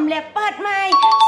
ำเล็บเปิดใหม่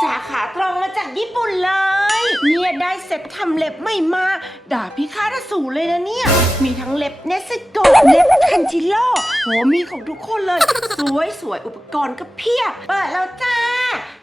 สาขาตรงมาจากญี่ปุ่นเลย เนี่ยได้เซ็ตทำเล็บใหม่มา ด่าพี่ค้าระสูเลยนะเนี่ย มีทั้งเล็บเนสโกเล็บคันจิโร่โหมีของทุกคนเลย สวยสวยอุปกรณ์ก็เพียบ เปิดแล้วจ้า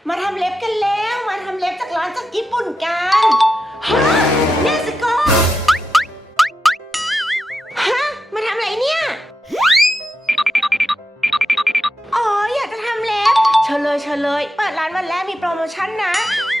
มาทำเล็บกันแล้ว มาทำเล็บจากร้านจากญี่ปุ่นกัน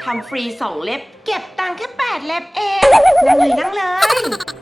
ทำฟรี 2 เล็บ เก็บตังค์แค่ 8 เล็บเอง นั่งเลยนั่งเลย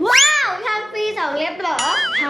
ว้า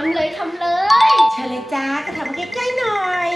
ำเลยทำเลย เชิญเลยจ้าก็ทำมาใกล้ๆหน่อย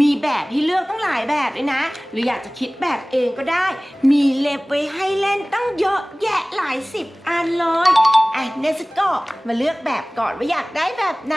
มีแบบให้เลือกตั้งหลายแบบเลยนะ หรืออยากจะคิดแบบเองก็ได้ มีเล็บไว้ให้เล่นตั้งเยอะแยะหลายสิบอันเลยอะเนสโกะมาเลือกแบบก่อนว่าอยากได้แบบไหน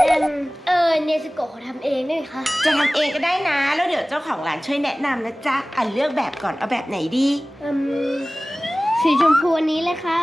เอิ่มเออเนสโกะเขาทำเองได้ไหมคะจะทำเองก็ได้นะ แล้วเดี๋ยวเจ้าของร้านช่วยแนะนำนะจ๊ะอะเลือกแบบก่อนเอาแบบไหนดีอืมสีชมพูอันนี้เลยค่ะ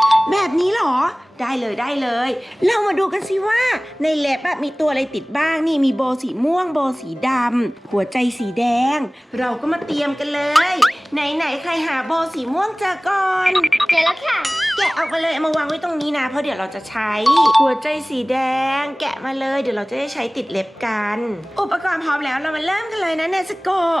แบบนี้เหรอ ได้เลยได้เลย เรามาดูกันสิว่าในเล็บอะมีตัวอะไรติดบ้างนี่มีโบสีม่วง โบสีดำหัวใจสีแดง เราก็มาเตรียมกันเลยไหนไหนๆใครหาโบสีม่วงเจอก่อนเจอแล้วค่ะ แกะออกมาเลยเอามาวางไว้ตรงนี้นะ เพราะเดี๋ยวเราจะใช้ หัวใจสีแดง แกะมาเลย เดี๋ยวเราจะได้ใช้ติดเล็บกัน อุปกรณ์พร้อมแล้วเรามาเริ่มกันเลยนะเนสโกะ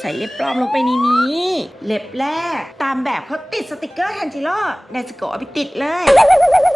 ใส่เล็บปลอมลงไปในนี้ เล็บแรก ตามแบบเขาติดสติกเกอร์ทันจิโร่เนสโกะเอาไปติดเลยต่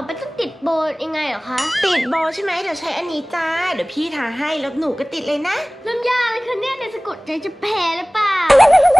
อไปต้องติดโบยังไงเหรอคะ ติดโบใช่ไหมเดี๋ยวใช้อันนี้จ้า เดี๋ยวพี่ทาให้แล้วหนูก็ติดเลยนะ น้ำยาอะไรคะเนี่ยเนสโกะใจจะแพ้หรือเปล่า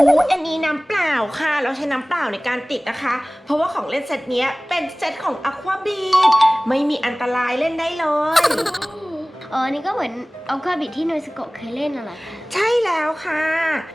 อู้อันนี้น้ำเปล่าค่ะ เราใช้น้ำเปล่าในการติดนะคะ เพราะว่าของเล่นเซตเนี้ยเป็นเซตของ Aqua b e a t ไม่มีอันตรายเล่นได้เลยอ๋อนี่ก็เหมือนเอาคาบิที่เนสโกะเคยเล่นน่ะเหรอคะใช่แล้วค่ะ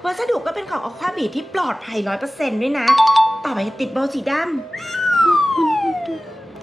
วัสดุก็เป็นของ Aqua b e a t ที่ปลอดภัย100%ด้วยนะ ต่อไปติดโบสีด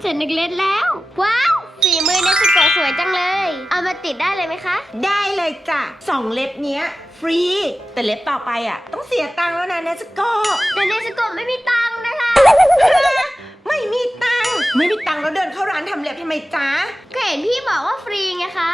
เสร็จนักเล่นแล้ว ว้าวฝีมือเนสโกะสวยจังเลย เอามาติดได้เลยไหมคะำได้เลยจ้ะสองเล็บเนี้ย ฟรี แต่เล็บต่อไปอะ ต้องเสียตังค์แล้วนะเนสโกแต่เนสโกะไม่มีตังค์นะคะ ไม่มีตังค์ไม่มีตังค์แล้วเดินเข้าร้านทำเล็บทำไมจ๊ะก็เห็นพี่บอกว่าฟรีไงคะ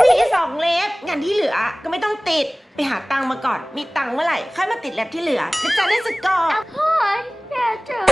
ฟรีสองเล็บงานที่เหลือก็ไม่ต้องติดไปหาตังค์มาก่อน มีตังค์เมื่อไหร่ค่อยมาติดเล็บที่เหลือนะจ๊ะเนสโกเอาพ่อแย่เจอ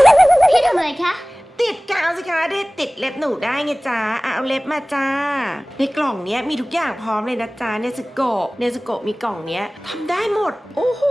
พี่ทำอะไรคะ ติดกาวสิคะได้ติดเล็บหนูได้ไงจ๊ะอะเอาเล็บมาจ้า ในกล่องเนี้ยมีทุกอย่างพร้อมเลยนะจ๊ะเนสโกะเนสโกะมีกล่องเนี้ยทำได้หมด โอ้โห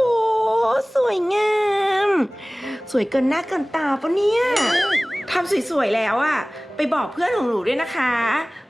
สวยงาม สวยเกินหน้าเกินตาปะเนี่ยทำสวยๆแล้วอะไปบอกเพื่อนของหนูด้วยนะคะ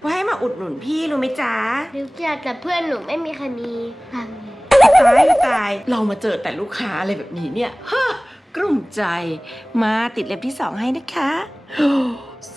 ว่าให้มาอุดหนุนพี่รู้ไหมจ๊ะดูจากแต่เพื่อนหนูไม่มีใครมีตังค์เลยตายตาย เรามาเจอแต่ลูกค้าอะไรแบบนี้เนี่ยฮะกลุ่มใจมาติดเล็บที่สองให้นะคะ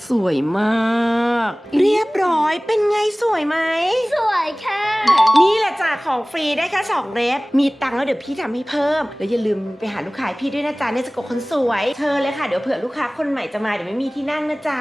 สวยมาก เรียบร้อยเป็นไงสวยไหม สวยค่ะ นี่แหละจ้ะของฟรีได้แค่สองเล็บมีตังค์แล้วเดี๋ยวพี่ทำให้เพิ่ม แล้วอย่าลืมไปหาลูกค้าให้พี่ด้วยนะจ๊ะในสกบคนสวยเชิญเลยค่ะ เดี๋ยวเผื่อลูกค้าคนใหม่จะมาเดี๋ยวไม่มีที่นั่งนะจ๊ะ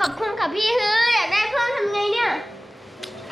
ขอบคุณค่ะพี่เฮ้ยอยากได้เพิ่มทำไงเนี่ย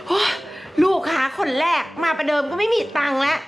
โอ๊ยลูกค้าคนแรกมาประเดิมก็ไม่มีตังค์แล้ว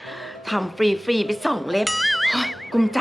ทำฟรีฟรีๆไปสองเล็บโอ๊ย กลุ้มใจ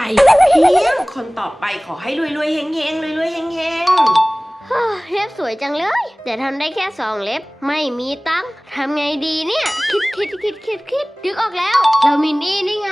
เพียงคนต่อไปขอให้รวยรวยๆเฮงเฮงรวยรวยๆเฮงเฮงฮ่าเล็บสวยจังเลย แต่ทำได้แค่สองเล็บ ไม่มีตังค์ทำไงดีเนี่ย คิดคิดคิดคิดคิดนึกออกแล้ว เรามีนี่นี่ไง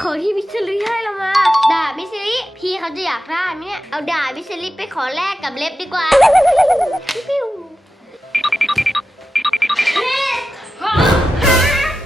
ขอที่มิสซิลิให้เรามาดาบมิสซิลิพี่เขาจะอยากได้ไหมเนี่ย เอาดาบมิสซิลิไปขอแลกกับเล็บดีกว่าปิ้ว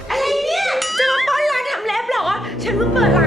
อะไรเนี่ยจะมาป้อนร้านทำเล็บเหรอ ฉันเพิ่งเปิดร้าน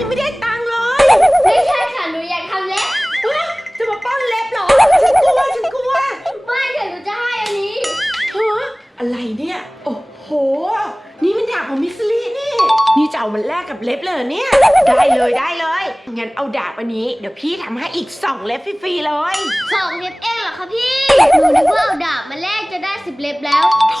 เล็บเลยเหรอเนี่ย ได้เลยได้เลย งั้นเอาดาบอันนี้เดี๋ยวพี่ทำให้อีก2เล็บฟรีๆเลย สองเล็บเองเหรอคะพี่หนูนึกว่าเอาดาบมาแลกจะได้สิบเล็บแล้ว โถ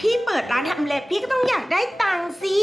พี่เปิดร้านทำเล็บพี่ก็ต้องอยากได้ตังค์สิ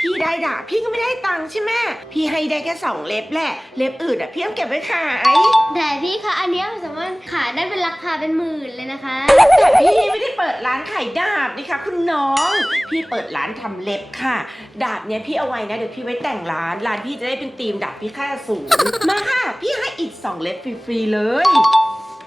พี่ได้ดาบพี่ก็ไม่ได้ตังค์ใช่ไหมพี่ให้ได้แค่สองเล็บแหละ เล็บอื่นอะพี่ต้องเก็บไว้ขาย แต่พี่คะอันเนี้ยสามารถขายได้เป็นราคาเป็นหมื่นเลยนะคะ แต่พี่ไม่ได้เปิด ร้านขายดาบนี่ค่ะคุณน้อง พี่เปิดร้านทำเล็บค่ะ ดาบเนี้ยพี่เอาไว้นะเดี๋ยวพี่ไว้แต่งร้านร้านพี่จะได้เป็นธีมดาบพี่ค่าสูงมาค่ะ พี่ให้อีกสองเล็บฟรีๆเลย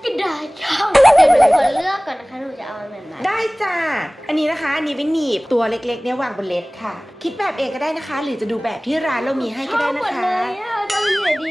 ก็ได้ช่องเดี๋ยวหนูขอเลือกก่อนนะคะหนูจะเอาอันไหนได้จ้าอันนี้นะคะอันนี้เป็นหนีบตัวเล็กๆเนี่ยวางบนเลสค่ะ คิดแบบเองก็ได้นะคะ หรือจะดูแบบที่ร้านเรามีให้ก็ได้นะชอบหมดคะเลยอะจะเอาอันไหนดี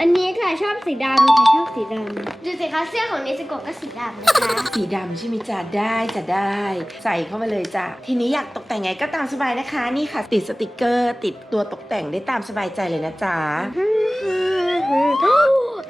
อันนี้ค่ะชอบสีดำค่ะชอบสีดำดูสิคะเสื้อของเนสโกะก็สีดำนะคะ สีดำใช่ไหมจ้าได้จะได้ ใส่เข้ามาเลยจ้ะทีนี้อยากตกแต่งไงก็ตามสบายนะคะ นี่ค่ะ ติดสติกเกอร์ ติดตัวตกแต่งได้ตามสบายใจเลยนะจ๊ะ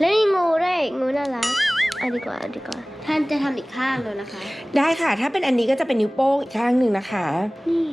แล้วมีงูด้วยงูน่ารักเอาดีกว่าเอาดีกว่า ท่านจะทำอีกข้างเลยนะคะ ได้ค่ะ ถ้าเป็นอันนี้ก็จะเป็นนิ้วโป้งอีกข้างหนึ่งนะคะนี่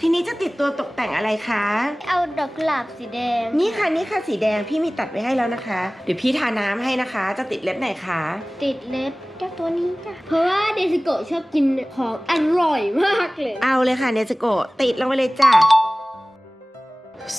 ทีนี้จะติดตัวตกแต่งอะไรคะ เอาดอกกุหลาบสีแดง นี่ค่ะนี่ค่ะสีแดงพี่มีตัดไว้ให้แล้วนะคะ เดี๋ยวพี่ทาน้ำให้นะคะ จะติดเล็บไหนคะ ติดเล็บเจ้าตัวนี้จ้ะ เพราะว่าเดซิโกะชอบกินของอร่อยมากเลย เอาเลยค่ะเนสโกะติดลงไปเลยจ้ะ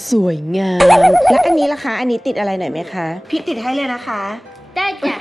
สวยงาม และอันนี้ล่ะคะ อันนี้ติดอะไรหน่อยไหมคะ พี่ติดให้เลยนะคะ ได้จ้ะ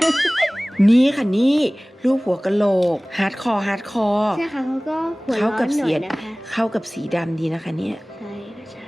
นี่ค่ะนี่รูปหัวกะโหลกฮาร์ดคอร์ฮาร์ดคอร์ใช่ค่ะเขาก็หัวเข้าร้อกับนหน่เสีอยยดนะคะเข้ากับสีดำดีนะคะเนี่ย ใช่ค่ะใช่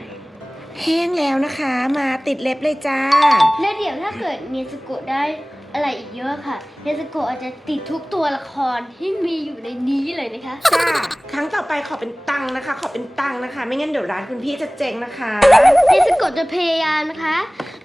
แห้งแล้วนะคะ มาติดเล็บเลยจ้า แล้วเดี๋ยวถ้าเกิดเนสโกะได้ อะไรอีกเยอะค่ะเนสโกะอาจจะติดทุกตัวละครที่มีอยู่ในนี้เลยนะคะ จ้าครั้งต่อไปขอเป็นตังค์นะคะ ขอเป็นตังค์นะคะ ไม่งั้นเดี๋ยวร้านคุณพี่จะเจ๊งนะคะเนสโกะจะพยายามนะคะ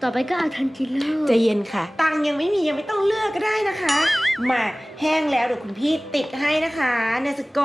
ต่อไปก็เอาทันจิโร่ใจเย็นค่ะ ตังค์ยังไม่มียังไม่ต้องเลือกก็ได้นะคะ มาแห้งแล้วเดี๋ยวคุณพี่ติดให้นะคะเนสโก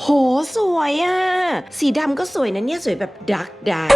โหสวยอะ่ะ สีดำก็สวยนะเนี่ยสวยแบบดักดัก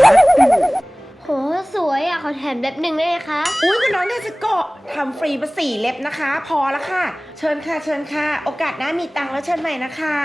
โหสวยอะขอแถมเล็บหนึ่งได้ไหมคะ อุ้ยคุณน้องเนสโกทำฟรีมาสี่เล็บนะคะ พอแล้วค่ะ เชิญค่ะเชิญค่ะ โอกาสหน้ามีตังค์แล้วเชิญใหม่นะคะ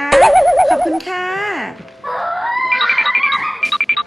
ขอบคุณค่ะ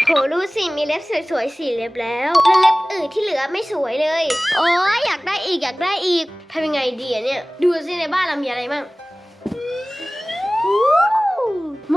โหดูสิมีเล็บสวยๆสี่เล็บแล้วแล้วเล็บอื่นที่เหลือไม่สวยเลย โอ้ยอยากได้อีกอยากได้อีกทำยังไงดีอะเนี่ย ดูสิในบ้านเรามีอะไรบ้าง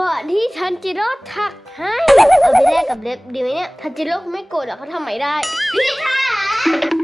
เหมาะที่ทันจิโร่ถักให้เอาไปแลกกับเล็บดีไหมเนี่ยทันจิโร่ไม่โกรธหรอกเขาทำไหมได้ พี่คะ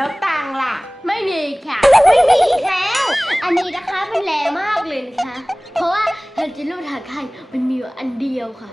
แล้วตังค์ล่ะ ไม่มีค่ะ ไม่มีอีกแล้ว อันนี้นะคะมันแรงมากเลยนะคะ เพราะว่าทันจิโร่ถักให้มันมีอยู่อันเดียวค่ะ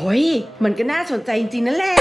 โอ้ยมันก็น่าสนใจจริงๆนั่นแหละ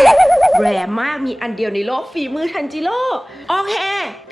แรมากมีอันเดียวในโลกฝีมือทันจิโร่โอเค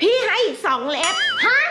พี่ให้อีกสองเล็บ ฮะ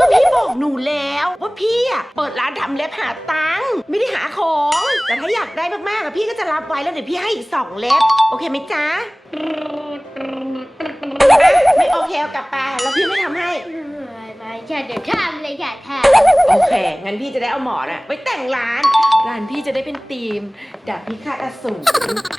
ก็พี่บอกหนูแล้วว่าพี่อะเปิดร้านทำเล็บหาตังค์ไม่ได้หาของ แต่ถ้าอยากได้มากๆอะพี่ก็จะรับไว้แล้วเดี๋ยวพี่ให้อีกสองเล็บ โอเคไหมจ๊ะอะไม่โอเคเอากลับไปแล้วพี่ไม่ทำให้ ไม่เดี๋ยวทำเลยค่ะทโอเค งั้นพี่จะได้เอาหมอนอะไว้แต่งร้าน ร้านพี่จะได้เป็นธีมดาบพิฆาตอสูร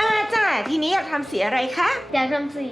อ่าจ้ะทีนี้อยากทำสีอะไรคะำอยากทำสี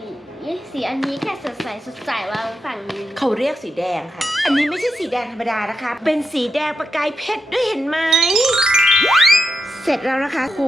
สีอันนี้แค่สดใสสดใสวางฝั่งนี้เขาเรียกสีแดงค่ะ อันนี้ไม่ใช่สีแดงธรรมดานะคะ เป็นสีแดงประกายเพชรด้วยเห็นไหม เสร็จแล้วนะคะโห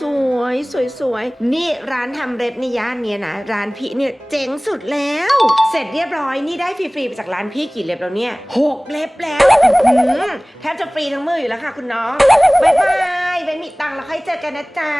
สวยสวยสวยนี่ร้านทำเล็บในย่านเนี้ยนะร้านพี่เนี่ยเจ๋งสุดแล้ว เสร็จเรียบร้อยนี่ได้ฟรีๆไปจากร้านพี่กี่เล็บแล้วเนี่ยหกเล็บแล้วอื้อหือแทบจะฟรีทั้งมืออยู่แล้วค่ะคุณน้องบายบายไว้มีตังค์แล้วค่อยเจอกันนะจ๊ะ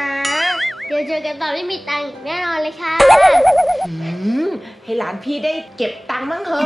เดี๋ยวเจอกันตอนที่มีตังค์อีกแน่นอนเลยค่ะอืมให้ร้านพี่ได้เก็บตังค์บ้างเถอะ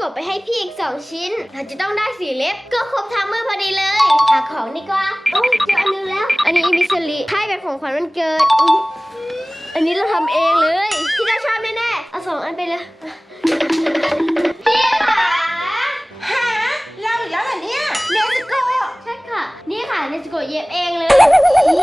กบไปให้พี่อีกสองชิ้นเราจะต้องได้สีเล็บ ก็ครบทั้งมือพอดีเลย หาของดีกว่า โอ้ยเจออันนึงแล้ว อันนี้มิสลิให้เป็นของขวัญวันเกิดอุ๊ยอันนี้เราทำเองเลย พี่จะชอบแน่ๆเอาสองอันไปเลย พี่ค่ะ หาเราอีกแล้วเหรอเนี่ยเนสโก ใช่ค่ะ นี่ค่ะเนสโกะเย็บเองเลย โอ้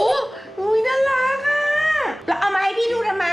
อุ้ยน่ารักอะ แล้วเอามาให้พี่ดูทำไม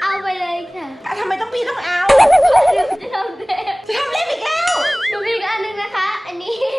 เอาไปเลยค่ะ อะทำไมต้องพี่ต้องเอา เดี๋ยวจะทำเล็บ จะทำเล็บอีกแล้ว หนูมีอีกอันหนึงนะคะ อันนี้ พี่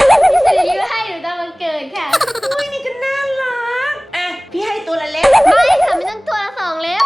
สิริยุให้หนูตอนวันเกิดค่ะ อุ้ยนี่ก็น่ารัก อะ พี่ให้ตัวละเล็บ ไม่ค่ะไม่ต้องตัวละสองเล็บ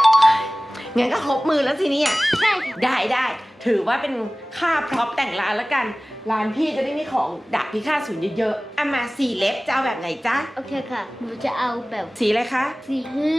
งั้นก็ครบมือแล้วสิเนี่ยใช่ค่ะได้ได้ ถือว่าเป็นค่าพร็อพแต่งร้านแล้วกัน ร้านพี่จะได้มีของดักพิฆาตศูนย์เยอะๆอะมาสี่เล็บจะเอาแบบไหนจ๊ะ โอเคค่ะ หนูจะเอาแบบสีอะไรคะ สีเหลื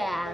อง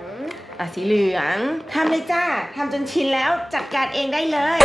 อะสีเหลืองทำเลยจ้าทำจนชินแล้วจัดการเองได้เลย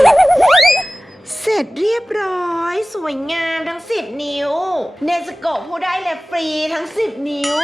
เสร็จเรียบร้อย สวยงามทั้ง 10 นิ้ว เนสโกะผู้ได้เล็บฟรีทั้ง 10 นิ้ว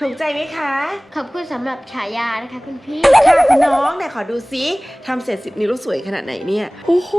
ถูกใจไหมคะขอบคุณสำหรับฉายานะคะคุณพี่ ค่ะคุณน้องไหนขอดูซิทำเสร็จ 10 นิ้วแล้วสวยขนาดไหนเนี่ยโอ้โห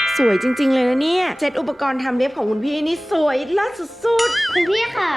ส วยจริง ๆ เลยนะเนี่ยเซ็ตอุปกรณ์ทำเล็บของคุณพี่นี่สวยล่าสุดคุณพี่ค่ะ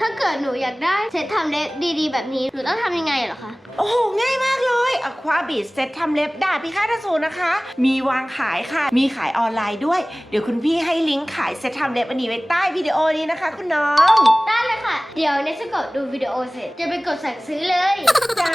ถ้าเกิดหนูอยากได้เซตทำเล็บดีๆ แบบนี้หนูต้องทำยังไงเหรอคะๆโอ้โหง่ายมากเลยอควาบีดเซ็ตทำเล็บดาบพิฆาตอสูรนะคะ มีวางขายค่ะ มีขายออนไลน์ด้วย เดี๋ยวคุณพี่ให้ลิงก์ขายเซ็ตทำเล็บอันนี้ไว้ใต้วิดีโอนี้นะคะ คุณน้องได้เลยค่ะ เดี๋ยวเนสกดดูวิดีโอเสร็จจะไปกดสั่งซื้อเลยจ้า